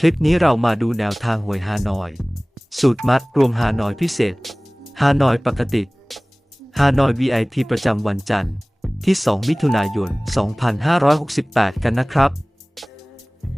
คลิปนี้เรามาดูแนวทางหวยฮานอย สูตรมัดรวมฮานอยพิเศษ ฮานอยปกติ ฮานอย VIP ประจำวันจันทร์ที่ 2 มิถุนายน 2568 กันนะครับ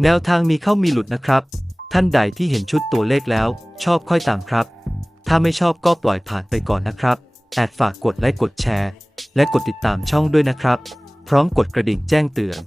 แนวทางมีเข้ามีหลุดนะครับ ท่านใดที่เห็นชุดตัวเลขแล้ว ชอบค่อยตามครับ ถ้าไม่ชอบก็ปล่อยผ่านไปก่อนนะครับ แอดฝากกดไลค์กดแชร์ และกดติดตามช่องด้วยนะครับ พร้อมกดกระดิ่งแจ้งเตือน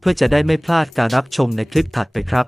เพื่อจะได้ไม่พลาดการรับชมในคลิปถัดไปครับ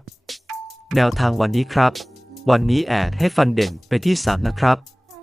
แนวทางวันนี้ครับ วันนี้แอดให้ฟันเด่นไปที่ 3 นะครับ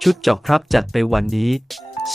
ชุดเจาะครับจัดไปวันนี้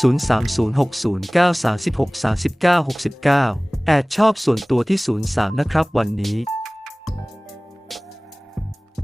030609363969 แอดชอบส่วนตัวที่ 03 นะครับวันนี้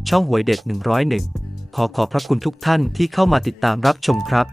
ช่องหวยเด็ด 101 ขอขอบพระคุณทุกท่านที่เข้ามาติดตามรับชมครับ